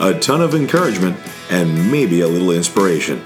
a ton of encouragement, and maybe a little inspiration.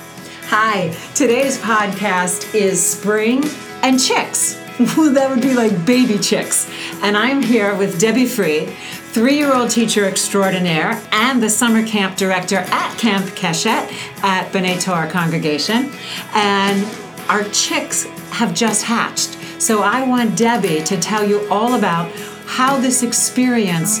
Hi, today's podcast is Spring and Chicks. that would be like baby chicks. And I'm here with Debbie Free, three year old teacher extraordinaire and the summer camp director at Camp Keshet at B'nai Torah Congregation. And our chicks have just hatched. So I want Debbie to tell you all about how this experience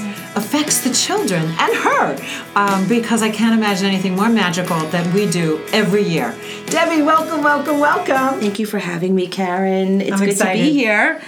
affects the children and her um, because I can't imagine anything more magical than we do every year. Debbie, welcome, welcome, welcome. Thank you for having me, Karen. It's I'm good excited. to be here.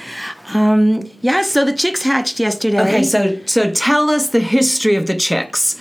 Um, yeah, so the chicks hatched yesterday. Okay, so so tell us the history of the chicks.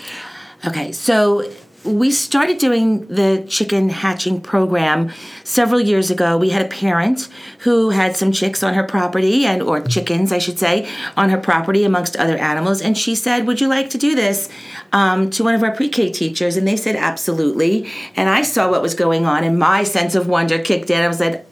Okay, so we started doing the chicken hatching program several years ago. We had a parent who had some chicks on her property and or chickens, I should say, on her property amongst other animals, and she said, "Would you like to do this?" Um, to one of our pre-K teachers, and they said absolutely. And I saw what was going on, and my sense of wonder kicked in. I was like.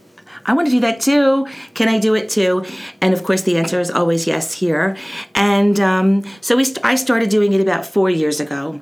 I want to do that too. Can I do it too? And of course, the answer is always yes here. And um, so we st- I started doing it about four years ago.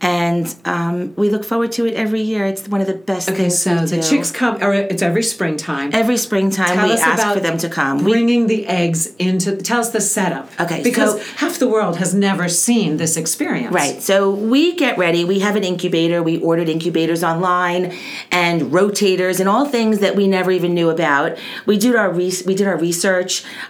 And um, we look forward to it every year. It's one of the best Okay, things. so we the do. chicks come, or it's every springtime. Every springtime, Tell we ask for them to come. We, Bringing the eggs into, tell us the setup. Okay, Because so- half the world has never seen this experience. Right. So we get ready. We have an incubator. We ordered incubators online and rotators and all things that we never even knew about. We did our re- we did our research.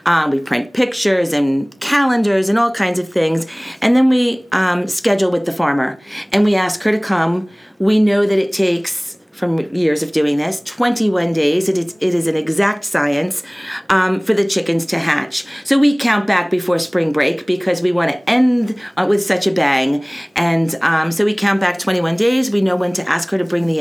Um, we print pictures and calendars and all kinds of things, and then we um, schedule with the farmer and we ask her to come. We know that it takes from years of doing this 21 days it is, it is an exact science um, for the chickens to hatch. So we count back before spring break because we want to end uh, with such a bang. And um, so we count back 21 days. We know when to ask her to bring the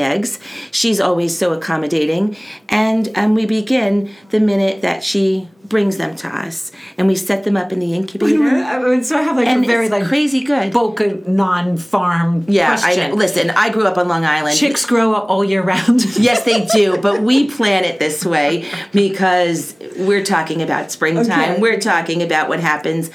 eggs. She's always so accommodating. And and we begin the minute that she brings them to us. And we set them up in the incubator. I mean, so I have like and a very like crazy good. Boca non-farm yeah question. I, listen i grew up on long island. Chicks grow up all year round. yes, they do, but we plan it this way because we're talking about springtime. Okay. We're talking about what happens,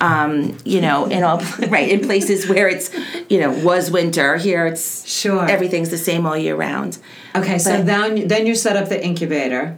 um, you know, in all right in places where it's, you know, was winter. Here, it's Sure. Everything's the same all year round. Okay, so But- then then you set up the incubator.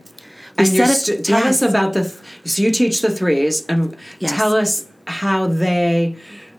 And set up- st- tell us about the th- so you teach the threes and Yes. tell us how they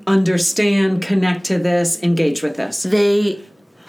understand, connect to this, engage with this. They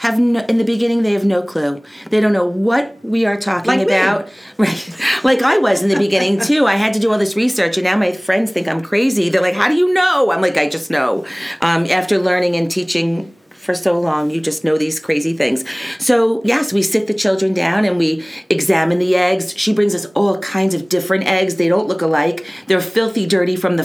have no, in the beginning they have no clue. They don't know what we are talking Like me. about. Right. Like I was in the beginning too. I had to do all this research and now my friends think I'm crazy. They're like, "How do you know?" I'm like, "I just know." Um, after learning and teaching for so long, you just know these crazy things. So, yes, we sit the children down and we examine the eggs. She brings us all kinds of different eggs. They don't look alike. They're filthy dirty from the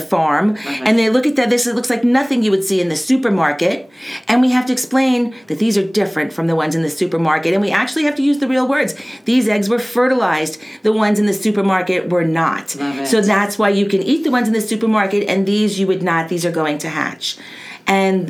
farm. Uh-huh. And they look at that this it looks like nothing you would see in the supermarket. And we have to explain that these are different from the ones in the supermarket. And we actually have to use the real words. These eggs were fertilized. The ones in the supermarket were not. So that's why you can eat the ones in the supermarket and these you would not. These are going to hatch. And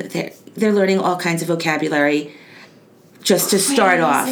they're, learning all kinds of vocabulary just to start off.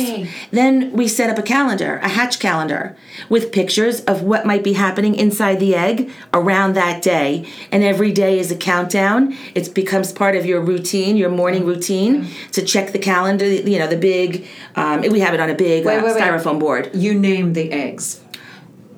Then we set up a calendar, a hatch calendar, with pictures of what might be happening inside the egg around that day. And every day is a countdown. It becomes part of your routine, your morning routine, to check the calendar. You know, the big. Um, we have it on a big Wait, uh, wait, wait. styrofoam board. You name the eggs.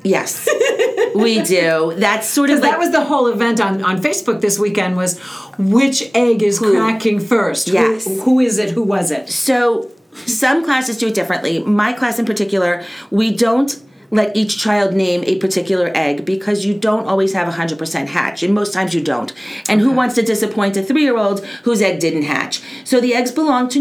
Yes, we do. That's sort of like that was the whole event on, on Facebook this weekend was which egg is cracking first? Who- Yes. who is it? Who was it? So Some classes do it differently. My class in particular, we don't let each child name a particular egg because you don't always have 100% hatch and most times you don't. And who wants to disappoint a three-year-old whose egg didn't hatch? So the eggs belong to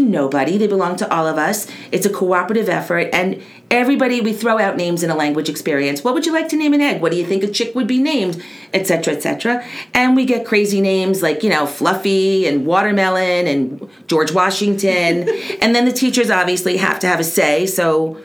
nobody. They belong to all of us. It's a cooperative effort and everybody we throw out names in a language experience. What would you like to name an egg? What do you think a chick would be named? Etc etc and we get crazy names like you know fluffy and watermelon and george washington. And then the teachers obviously have to have a say. So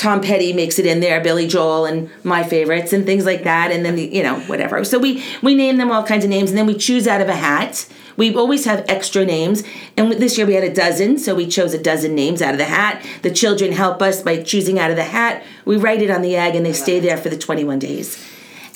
Tom Petty makes it in there, Billy Joel, and my favorites, and things like that. And then the, you know whatever. So we we name them all kinds of names, and then we choose out of a hat. We always have extra names, and this year we had a dozen, so we chose a dozen names out of the hat. The children help us by choosing out of the hat. We write it on the egg, and they stay there for the 21 days.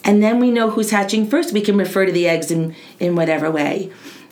And then we know who's hatching first. We can refer to the eggs in in whatever way.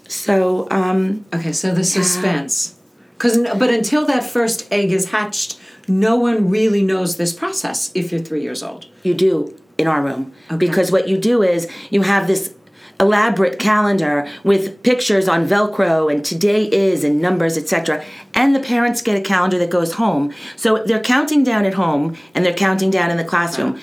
So um, Okay, so the suspense. Cause, but until that first egg is hatched, no one really knows this process if you're three years old. You do in our room. Because what you do is you have this elaborate calendar with pictures on Velcro and today is and numbers, etc. And the parents get a calendar that goes home. So they're counting down at home and they're counting down in the classroom.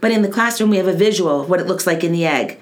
But in the classroom, we have a visual of what it looks like in the egg.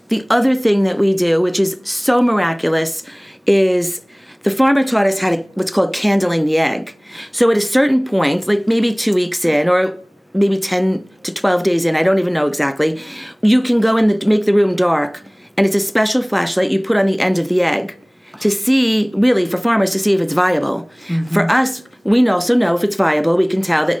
The other thing that we do, which is so miraculous, is the farmer taught us how to what's called candling the egg. So at a certain point, like maybe two weeks in, or maybe 10 to 12 days in, I don't even know exactly, you can go in the make the room dark, and it's a special flashlight you put on the end of the egg to see, really, for farmers to see if it's viable. Mm-hmm. For us, we also know if it's viable, we can tell that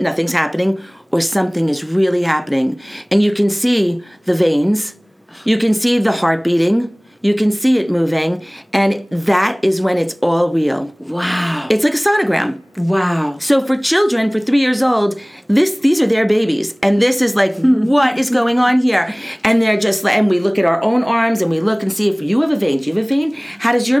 nothing's happening or something is really happening. And you can see the veins, you can see the heart beating, you can see it moving, and that is when it's all real. Wow. It's like a sonogram. Wow. So for children, for three years old, this these are their babies, and this is like hmm. what is going on here, and they're just like, and we look at our own arms and we look and see if you have a vein. Do you have a vein? How does your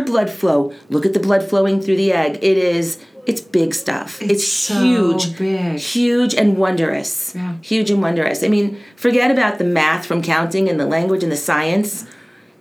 blood flow? Look at the blood flowing through the egg. It is. It's big stuff. It's, so huge, big. huge and wondrous. Yeah. Huge and wondrous. I mean, forget about the math from counting and the language and the science,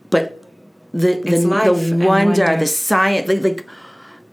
but the the, life the wonder, wonder. the science, like, like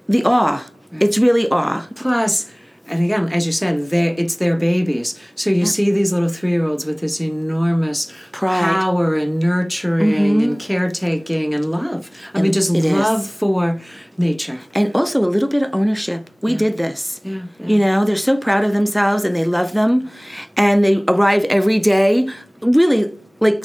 the awe. It's really awe. Plus, and again, as you said, it's their babies. So you see these little three year olds with this enormous Pride. power and nurturing mm-hmm. and caretaking and love. I mean, just it is. love for nature. and also a little bit of ownership. We did this. Yeah, yeah. You know, they're so proud of themselves and they love them and they arrive every day really like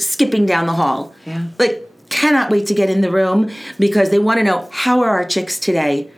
skipping down the hall. Yeah. Like cannot wait to get in the room because they want to know how are our chicks today?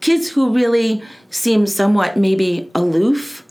Kids who really seem somewhat maybe aloof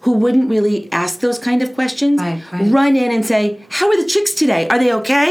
who wouldn't really ask those kind of questions Right, right. run in and say how are the chicks today are they okay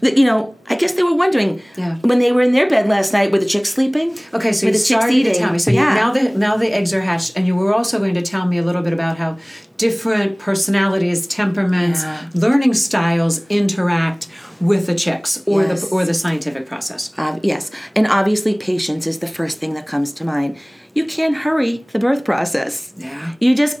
That you know i guess they were wondering Mm. Yeah. when they were in their bed last night were the chicks sleeping Okay, so were you the chicks eating to tell me. So yeah you, now the now the eggs are hatched, and you were also going to tell me a little bit about how different personalities, temperaments, Yeah. learning styles interact with the chicks or Yes. the or the scientific process. Uh, yes, and obviously patience is the first thing that comes to mind. You can't hurry the birth process. Yeah. You just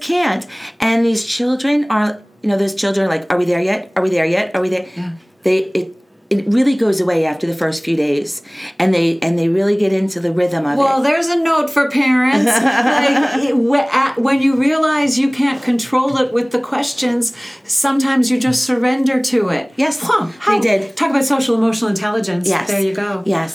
can't. And these children are, you know, those children are like, are we there yet? Are we there yet? Are we there? Yeah. They it it really goes away after the first few days, and they and they really get into the rhythm of it. Well, there's a note for parents. like it, when you realize you can't control it with the questions, sometimes you just surrender to it. Yes, Huh, they did. Talk about social emotional intelligence. Yes. There you go. Yes.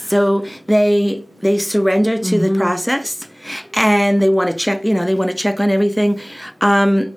So they they surrender to the process, and they want to check. You know, they want to check on everything. Um,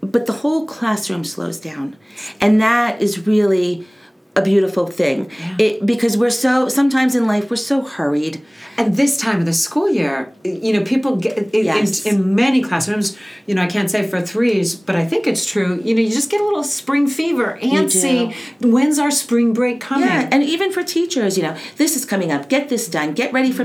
but the whole classroom slows down, and that is really a beautiful thing. It because we're so sometimes in life we're so hurried. At this time of the school year, you know, people get in, Yes. in, in many classrooms. You know, I can't say for threes, but I think it's true. You know, you just get a little spring fever, antsy. When's our spring break coming? Yeah, and even for teachers, you know, this is coming up. Get this done. Get ready for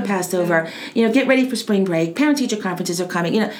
Passover. You know, get ready for spring break. Parent teacher conferences are coming. You know,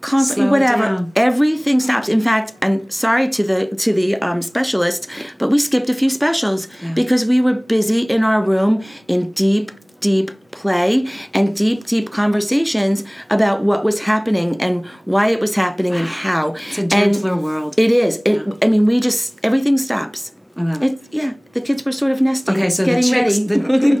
conf- Slow whatever. down. Everything stops. In fact, I'm sorry to the to the um, specialist, but we skipped a few specials because we were busy in our room in deep, deep play and deep, deep conversations about what was happening and why it was happening and how. It's a And gentler world. It is. It, I mean, we just everything stops. It's yeah. The kids were sort of nesting. Okay, so getting the chicks, the, the,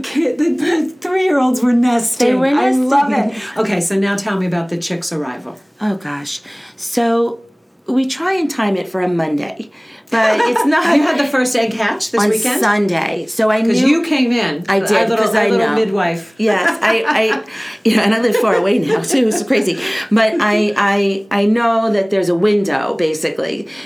kid, the, the three-year-olds were nesting. They were I love it. Okay, so now tell me about the chicks' arrival. oh gosh. So we try and time it for a Monday, but it's not. You had the first egg hatch this on weekend Sunday, so I knew because you came in. I did, Our little, 'cause our I little know. midwife. yes, I, I, you know, and I live far away now too. It's crazy, but I, I, I know that there's a window basically.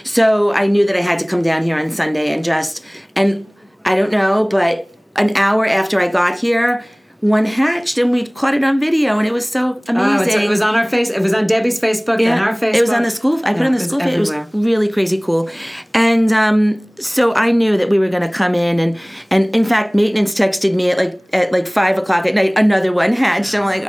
So I knew that I had to come down here on Sunday and just, and I don't know, but an hour after I got here, one hatched and we caught it on video, and it was so amazing. Oh, it was on our face. It was on Debbie's Facebook and our Facebook. It was on the school. I put Yeah, it on the it was school. It was really crazy cool, and um, so I knew that we were going to come in, and and in fact, maintenance texted me at like at like five o'clock at night. Another one hatched. I'm like, all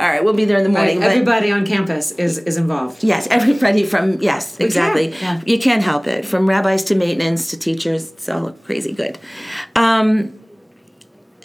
right, we'll be there in the Right, morning. but- everybody on campus is is involved. Yes, everybody from yes, exactly. yeah. You can't help it. From rabbis to maintenance to teachers, it's all crazy good. Um,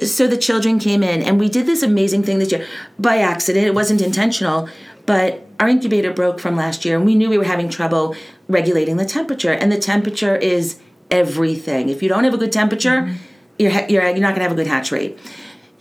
so the children came in, and we did this amazing thing this year by accident. It wasn't intentional, but our incubator broke from last year, and we knew we were having trouble regulating the temperature. And the temperature is everything. If you don't have a good temperature, mm-hmm. you're you're, you're not going to have a good hatch rate.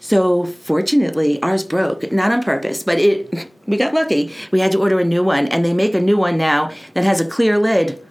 So fortunately, ours broke, not on purpose, but it we got lucky. We had to order a new one, and they make a new one now that has a clear lid.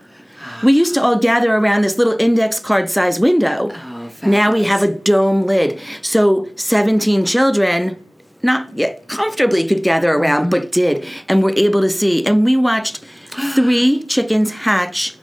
We used to all gather around this little index card size window. Oh. Now we have a dome lid. So 17 children not yet comfortably could gather around, but did, and were able to see. And we watched three chickens hatch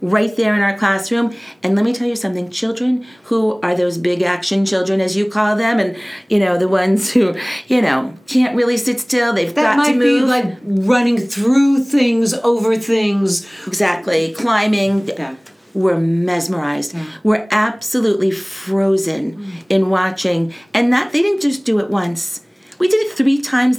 right there in our classroom. And let me tell you something children who are those big action children, as you call them, and you know, the ones who, you know, can't really sit still, they've That got to might be move. like running through things, over things. exactly, climbing. Yeah. We're mesmerized. Mm. We're absolutely frozen mm. in watching. And that they didn't just do it once. We did it three times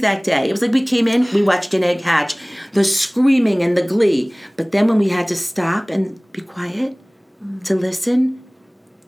that day. It was like we came in, we watched an egg hatch, the screaming and the glee. But then when we had to stop and be quiet mm. to listen,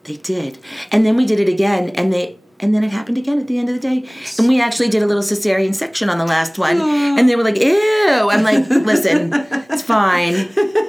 they did. And then we did it again and they and then it happened again at the end of the day. And we actually did a little cesarean section on the last one. And they were like, ew. I'm like, listen, it's fine.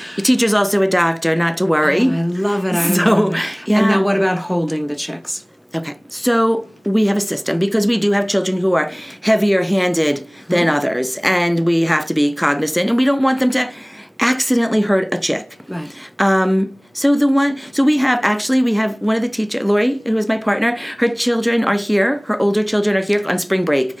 Your teacher's also a doctor, not to worry. Oh, I love it. I So, love it. yeah. And now, what about holding the chicks? Okay, so we have a system because we do have children who are heavier handed than mm-hmm. others, and we have to be cognizant, and we don't want them to accidentally hurt a chick. Right. Um, so the one, so we have actually we have one of the teacher, Lori, who is my partner. Her children are here. Her older children are here on spring break.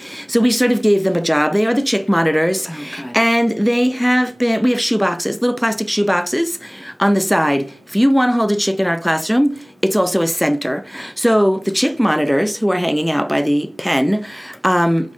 So we sort of gave them a job. They are the chick monitors, Okay. and they have been. We have shoe boxes, little plastic shoe boxes on the side. If you want to hold a chick in our classroom, it's also a center. So the chick monitors who are hanging out by the pen, um,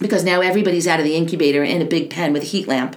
because now everybody's out of the incubator in a big pen with a heat lamp.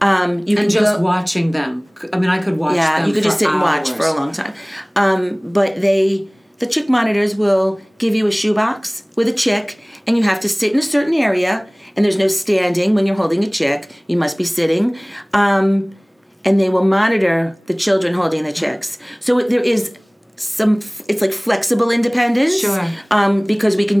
Um, you And can just go, watching them. I mean, I could watch yeah, you could just sit and watch for a long time. Um, but they, the chick monitors will give you a shoebox with a chick, and you have to sit in a certain area. And there's no standing when you're holding a chick. You must be sitting. Um, and they will monitor the children holding the chicks. So there is some. It's like flexible independence. Sure. Um, because we can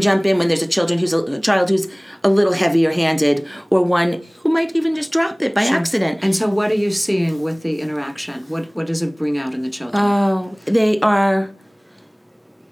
jump in when there's a children who's a, a child who's a little heavier handed, or one who might even just drop it by accident. And so, what are you seeing with the interaction? What What does it bring out in the children? Oh, they are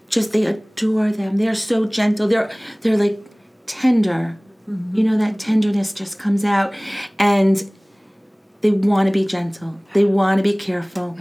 just they adore them. They're so gentle. They're they're like tender. You know that tenderness just comes out and they want to be gentle. They want to be careful.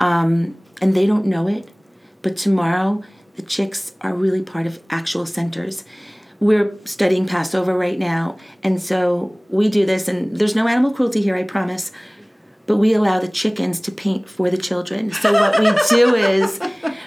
Um, and they don't know it, but tomorrow the chicks are really part of actual centers. We're studying Passover right now, and so we do this and there's no animal cruelty here, I promise but we allow the chickens to paint for the children. So what we do is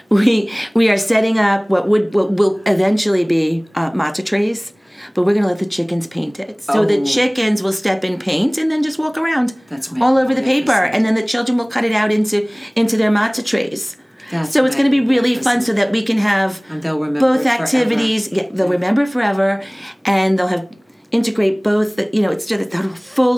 we we are setting up what would what will eventually be uh, matzah trays, but we're going to let the chickens paint it. So the Oh. chickens will step in paint and then just walk around That's all over the paper, and then the children will cut it out into into their matzah trays. That's so it's going to be really fun, so that we can have And they'll remember both forever. activities. Yeah, they'll remember forever, and they'll have integrate both. The, you know, it's just a full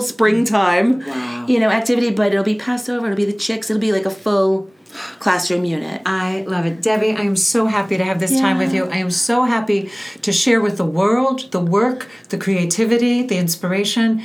springtime, Wow. you know, activity. But it'll be Passover. It'll be the chicks. It'll be like a full classroom unit. I love it. Debbie, I am so happy to have this time with you. I am so happy to share with the world the work, the creativity, the inspiration,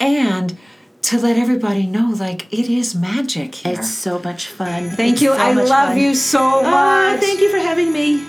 and to let everybody know like it is magic here. It's so much fun. Thank It's you. so I love fun. you so much. Ah, thank you for having me.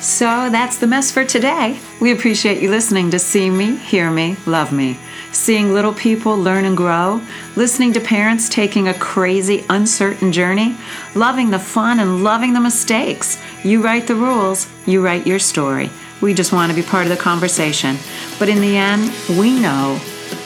So that's the mess for today. We appreciate you listening to See Me, Hear Me, Love Me. Seeing little people learn and grow, listening to parents taking a crazy, uncertain journey, loving the fun and loving the mistakes. You write the rules, you write your story. We just want to be part of the conversation. But in the end, we know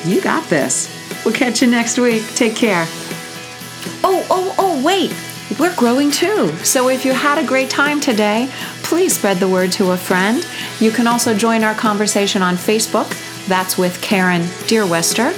you got this. We'll catch you next week. Take care. Oh, oh, oh, wait. We're growing too. So if you had a great time today, please spread the word to a friend. You can also join our conversation on Facebook. That's with Karen Deerwester.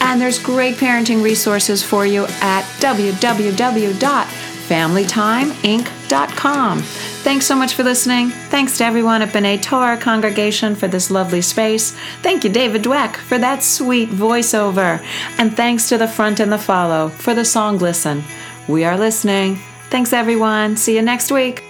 And there's great parenting resources for you at www.familytimeinc.com. Thanks so much for listening. Thanks to everyone at B'nai Torah congregation for this lovely space. Thank you, David Dweck, for that sweet voiceover. And thanks to the front and the follow for the song Listen. We are listening. Thanks, everyone. See you next week.